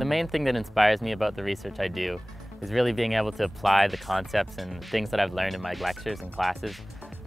The main thing that inspires me about the research I do is really being able to apply the concepts and things that I've learned in my lectures and classes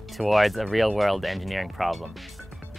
towards a real-world engineering problem.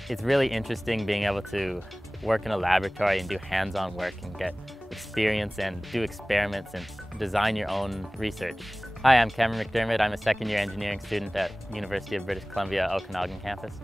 It's really interesting being able to work in a laboratory and do hands-on work and get experience and do experiments and design your own research. Hi, I'm Cameron McDermid. I'm a second year engineering student at University of British Columbia Okanagan campus.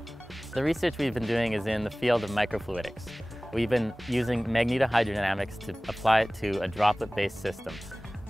The research we've been doing is in the field of microfluidics. We've been using magnetohydrodynamics to apply it to a droplet-based system.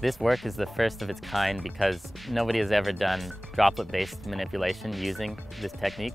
This work is the first of its kind because nobody has ever done droplet-based manipulation using this technique.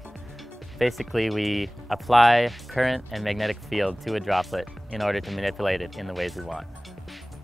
Basically, we apply current and magnetic field to a droplet in order to manipulate it in the ways we want.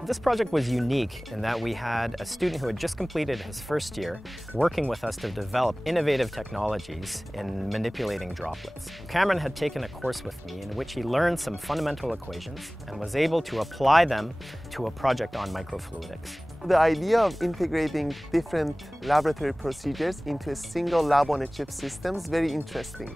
This project was unique in that we had a student who had just completed his first year working with us to develop innovative technologies in manipulating droplets. Cameron had taken a course with me in which he learned some fundamental equations and was able to apply them to a project on microfluidics. The idea of integrating different laboratory procedures into a single lab-on-a-chip system is very interesting.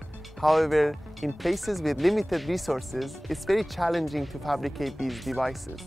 However, in places with limited resources, it's very challenging to fabricate these devices.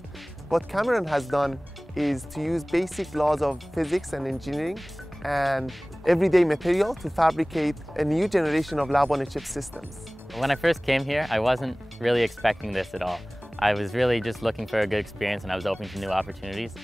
What Cameron has done is to use basic laws of physics and engineering and everyday material to fabricate a new generation of lab-on-a-chip systems. When I first came here, I wasn't really expecting this at all. I was really just looking for a good experience and I was open to new opportunities,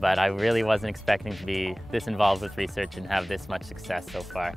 but I really wasn't expecting to be this involved with research and have this much success so far.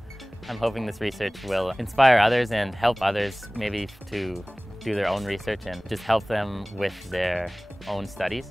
I'm hoping this research will inspire others and help others maybe to do their own research and just help them with their own studies.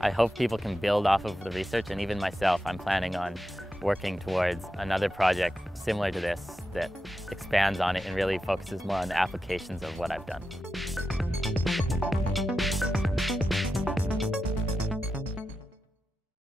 I hope people can build off of the research and even myself, I'm planning on working towards another project similar to this that expands on it and really focuses more on the applications of what I've done.